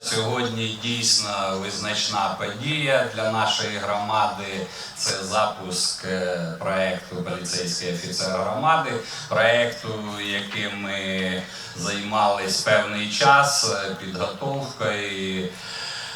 Сьогодні дійсно визначна подія для нашої громади. Це запуск е, проекту Поліцейський офіцер громади, проекту, яким ми займались певний час е, підготовкою,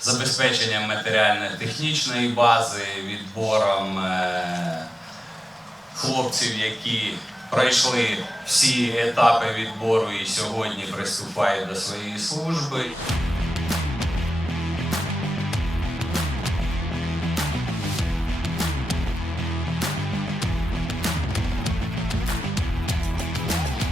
забезпеченням матеріально-технічної бази, відбором. е, хлопців, які пройшли всі етапи відбору і сьогодні приступають до своєї служби.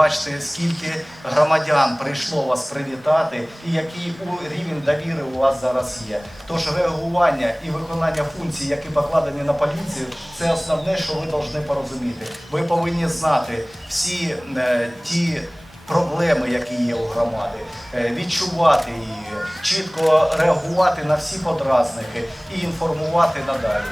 Бачите, скільки громадян прийшло вас привітати, і який рівень довіри у вас зараз є. Тож реагування і виконання функцій, які покладені на поліцію, це основне, що ви повинні порозуміти. Ви повинні знати всі е, ті проблеми, які є у громади, е, відчувати її, чітко реагувати на всі подразники і інформувати надалі.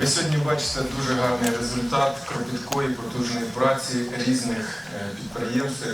Ви сьогодні бачите дуже гарний результат кропіткої потужної праці різних е, підприємств,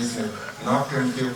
різних напрямків.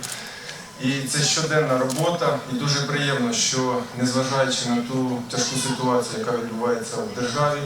І це щоденна робота, і дуже приємно, що незважаючи на ту тяжку ситуацію, яка відбувається в державі,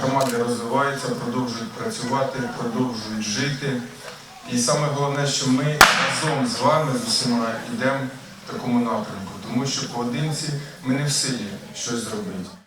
громади розвиваються, продовжують працювати, продовжують жити. І саме головне, що ми разом з вами з усіма йдемо в такому напрямку, тому що поодинці ми не в силі щось зробити.